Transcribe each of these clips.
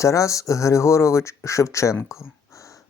Тарас Григорович Шевченко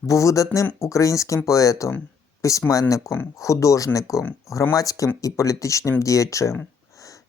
був видатним українським поетом, письменником, художником, громадським і політичним діячем.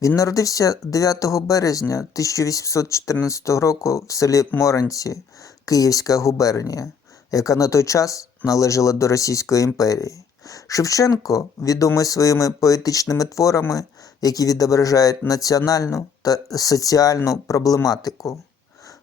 Він народився 9 березня 1814 року в селі Моранці, Київська губернія, яка на той час належала до Російської імперії. Шевченко відомий своїми поетичними творами, які відображають національну та соціальну проблематику.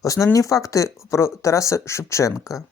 Основні факти про Тараса Шевченка.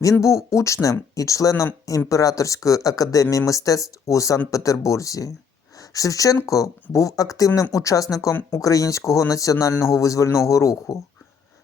Він був учнем і членом Імператорської академії мистецтв у Санкт-Петербурзі. Шевченко був активним учасником українського національного визвольного руху.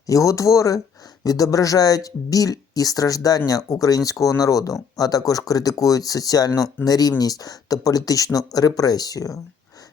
Його твори відображають біль і страждання українського народу, а також критикують соціальну нерівність та політичну репресію.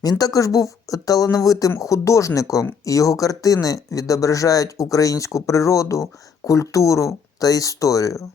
Він також був талановитим художником, і його картини відображають українську природу, культуру та історію.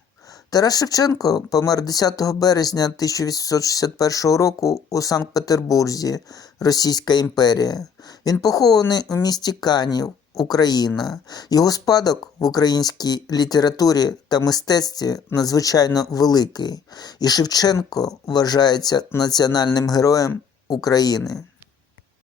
Тарас Шевченко помер 10 березня 1861 року у Санкт-Петербурзі, Російська імперія. Він похований у місті Канів, Україна. Його спадок в українській літературі та мистецтві надзвичайно великий, і Шевченко вважається національним героєм України.